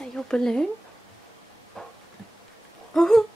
that your balloon? Oh.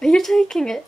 Are you taking it?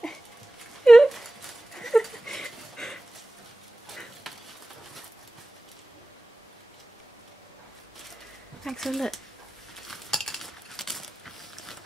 Excellent, look.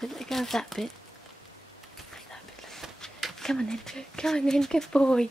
Let go of that bit. Take that bit, look. Come on then. Come on then, good boy.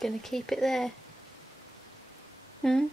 Gonna keep it there. Hmm?